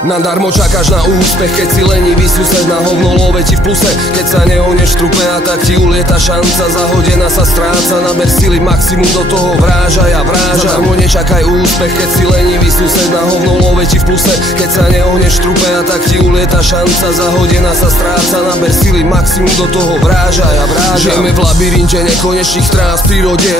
Nadarmo čakáš na úspech, keď si lenivý sused na hovno love ti v pluse. Keď sa neoneš trupe a tak ti ulieta šanca Zahodená sa stráca, naber sily maximum do toho vráža ja vráža Zadarmo nečakaj úspech, keď si lenivý sused na hovno love ti v pluse. Keď sa neoneš trupe a tak ti ulieta šanca Zahodená sa stráca, naber sily maximum do toho vráža ja vráža Žijeme v labyrinte nekonečných trás v prírode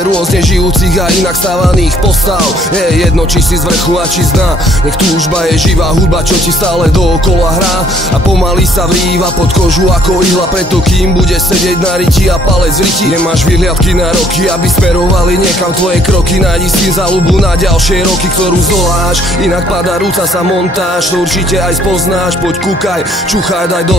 Rôzne žijúcich a inak stávaných postav. Je jedno či si z vrchu a či z dna. Nech túžba je živá hudba, čo ti stále dookola hrá. A pomaly sa vrýva pod kožu ako ihla Preto kým bude sedieť na riti a palec riti Nemáš vyhliadky na roky, aby smerovali niekam tvoje kroky. Nájdi si záľubu na ďalšie roky, ktorú zdoláš Inak padá rúca sa montáž, to určite aj spoznáš. Poď kúkaj, čuchaj, daj do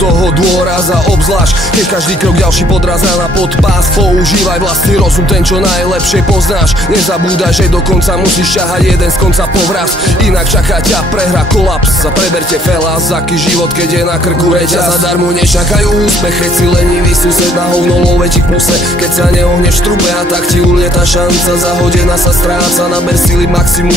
toho dôraz a obzvlášť. Keď každý krok ďalší podrazá na podpás Používaj vlastný rozum, ten čo najlepšie poznáš. Nezabúdaj, že dokonca musíš ťahať jeden z konca povraz Inak čaká ťa prehra kolaps sa preberte felas Aký život, keď je na krku reťaz. Zadarmo nečakajú úspech, keď si lenivý sused na hovno love ti puse. Keď sa neohneš v trupe a tak ti ulieta šanca Zahodená sa stráca, naber sily maximum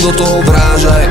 do toho vrážaj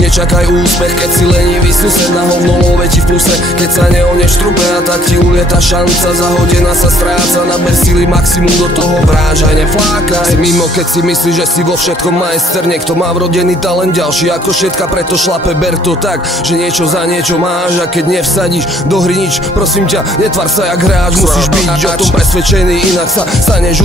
Nečakaj úspech, keď si lenivý sused na hovno love ti v pluse. Keď sa neohneš v trupe a tak ti ulieta šanca. Zahodená sa stráca, naber sily maximum do toho. Vrážaj Neflákaj. Si mimo, keď si myslíš, že si vo všetkom majster. Niekto má vrodený talent ďalší ako všetka, preto šlape ber to tak, že niečo za niečo máš. A keď nevsadíš do hry nič, prosím ťa, netvar sa jak hráč, musíš byť o tom presvedčený, inak sa staneš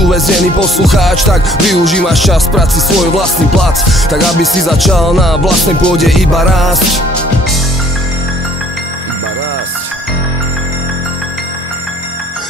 uväznený poslucháč, tak využívaš čas, práci svoj vlastný plac, tak aby si začal na vlastnej pôde iba rásť.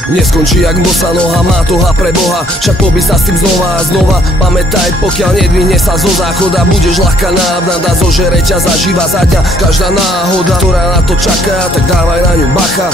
Neskončí jak bosa noha, má toha pre Boha. Však poby sa s tým znova a znova. Pamätaj, pokiaľ nedvihne sa zo záchoda Budeš ľahká návnada, zožere ťa zažíva za dňa Každá náhoda, ktorá na to čaká Tak dávaj na ňu bacha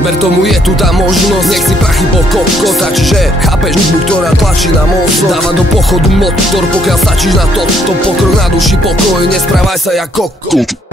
Ver tomu je tu tá možnosť, nech si prachy po kokota Čiže chápeš hudbu, ktorá tlačí na mozog. Dáva do pochodu motor, pokiaľ stačíš na to To pokrok na duši pokoj, nesprávaj sa jak kokot